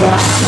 Let's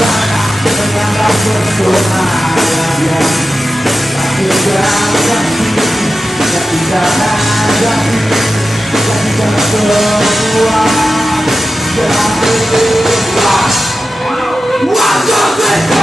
go.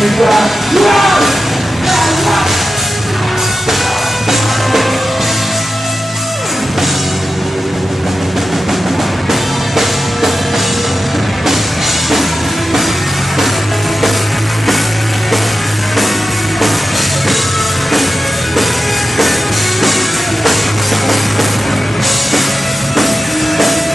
you are. Run!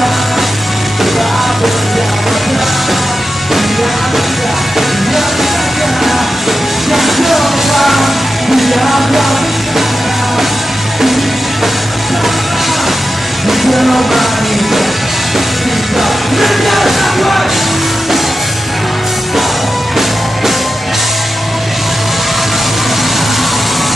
die, I will never die.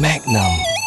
Magnum.